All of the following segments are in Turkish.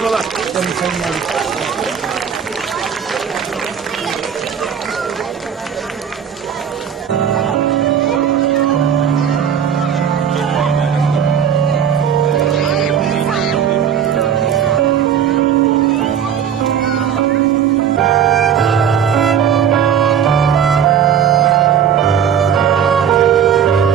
Merhabalar.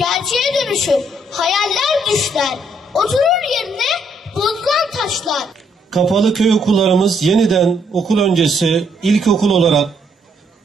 Gerçeğe dönüşür. Hayaller düşler. Oturur yerine bozgan taşlar. Kapalı köy okullarımız yeniden okul öncesi ilkokul olarak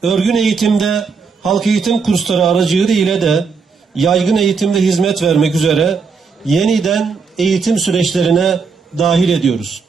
örgün eğitimde halk eğitim kursları aracılığı ile de yaygın eğitimde hizmet vermek üzere yeniden eğitim süreçlerine dahil ediyoruz.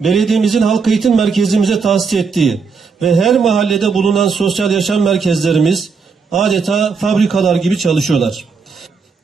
Belediyemizin halk eğitim merkezimize tahsis ettiği ve her mahallede bulunan sosyal yaşam merkezlerimiz adeta fabrikalar gibi çalışıyorlar.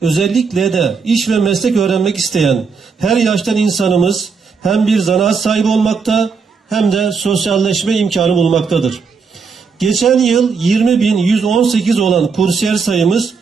Özellikle de iş ve meslek öğrenmek isteyen her yaştan insanımız hem bir zanaat sahibi olmakta hem de sosyalleşme imkanı bulmaktadır. Geçen yıl 20.118 olan kursiyer sayımız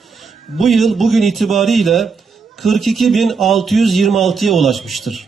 bu yıl bugün itibariyle 42.626'ya ulaşmıştır.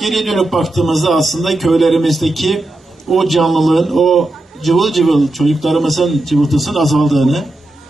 Geriye dönüp baktığımızda aslında köylerimizdeki o canlılığın, o cıvıl cıvıl çocuklarımızın cıvıltısının azaldığını,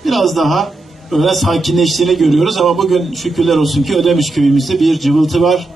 biraz daha öyle sakinleştiğini görüyoruz. Ama bugün şükürler olsun ki Ödemiş köyümüzde bir cıvıltı var.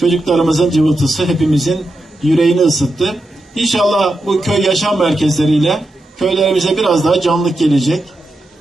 Çocuklarımızın cıvıltısı hepimizin yüreğini ısıttı. İnşallah bu köy yaşam merkezleriyle köylerimize biraz daha canlılık gelecek.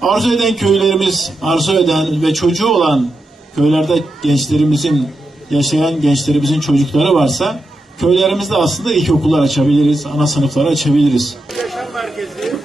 Arzu eden köylerimiz, arzu eden ve çocuğu olan köylerde gençlerimizin, yaşayan gençlerimizin çocukları varsa köylerimizde aslında ilkokullar açabiliriz, ana sınıfları açabiliriz. yaşam merkezi,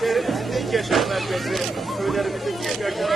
şehrimizin ilk yaşam merkezi, köylerimizdeki ilk yaşam,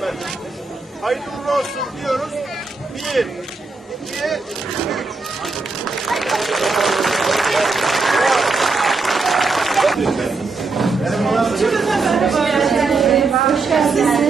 merkezi. Hayırlı olsun diyoruz. Bir.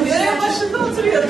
Görev başında oturuyorum.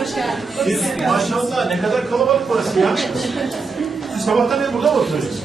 Hoş geldiniz. Siz maşallah ne kadar kalabalık burası ya. Siz sabahtan beri burada mı oturuyorsunuz?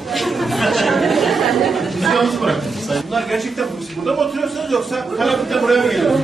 Bizi yalnız bıraktınız. Bunlar gerçekten siz burada mı oturuyorsunuz yoksa Karabük'ten buraya mı geliyorsunuz?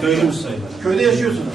Köylümüz sayılır. Köyde yaşıyorsunuz.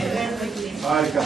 Harika.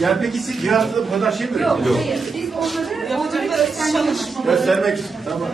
Yani peki siz cihatında bu kadar şey mi üretiyorsunuz? Biz onları, onları göstermek Göstermek için. Tamam.